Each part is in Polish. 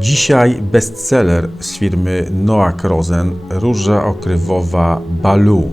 Dzisiaj bestseller z firmy Noah Rosen, róża okrywowa Balu.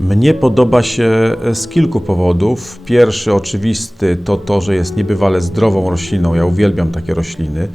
Mnie podoba się z kilku powodów. Pierwszy, oczywisty, to to, że jest niebywale zdrową rośliną. Ja uwielbiam takie rośliny.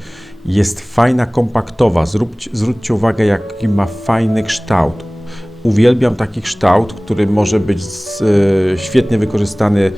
Jest fajna, kompaktowa. Zróbcie, zwróćcie uwagę, jaki ma fajny kształt. Uwielbiam taki kształt, który może być e, świetnie wykorzystany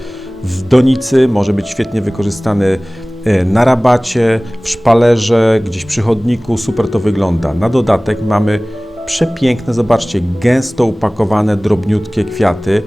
w donicy, może być świetnie wykorzystany e, na rabacie, w szpalerze, gdzieś przy chodniku. Super to wygląda. Na dodatek mamy przepiękne, zobaczcie, gęsto upakowane, drobniutkie kwiaty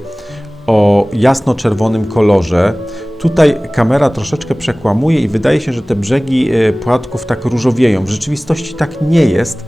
o jasno-czerwonym kolorze. Tutaj kamera troszeczkę przekłamuje i wydaje się, że te brzegi e, płatków tak różowieją. W rzeczywistości tak nie jest.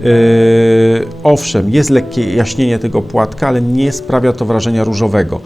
Yy, owszem, jest lekkie jaśnienie tego płatka, ale nie sprawia to wrażenia różowego.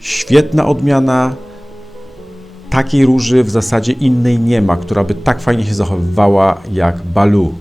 Świetna odmiana. Takiej róży w zasadzie innej nie ma, która by tak fajnie się zachowywała jak Balu.